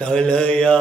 కలయా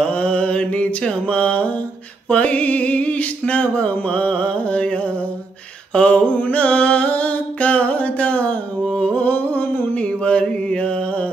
నిజమా వైష్ణవమాయా? అవునా కాదా ఓ మునివర్యా?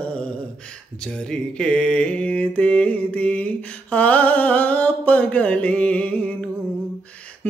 జరిగేదేది ఆపగలేను.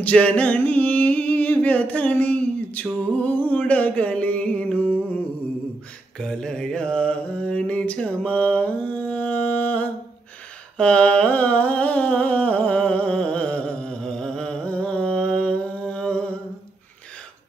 జననీ వ్యధని చూడగలేను. కలయా నిజమా?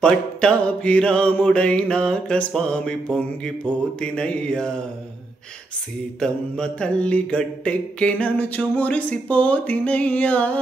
పట్టాభిరాముడైనాక స్వామి పొంగిపోతినయ్యా. సీతమ్మ తల్లి గట్టెక్కెననుచు చుమురిసిపోతినయ్యా.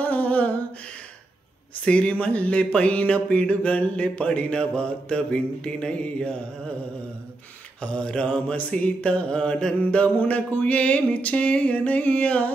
సిరిమల్లె పైన పిడుగల్లె పడిన వార్త వింటినయ్యా. ఆ రామ సీత ఆనందమునకు ఏమి చేయనయ్యా?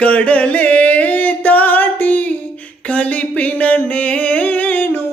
కడలే దాటి కలిపిన నేను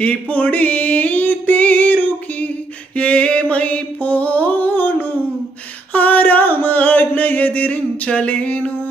ఇప్పుడీ తీరుకి ఏమైపోను? ఆ రామాజ్ఞ ఎదిరించలేను.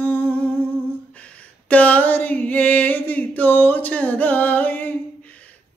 దారి ఏది తోచదాయి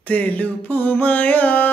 తెలుపుమయా?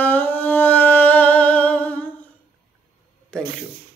Thank you.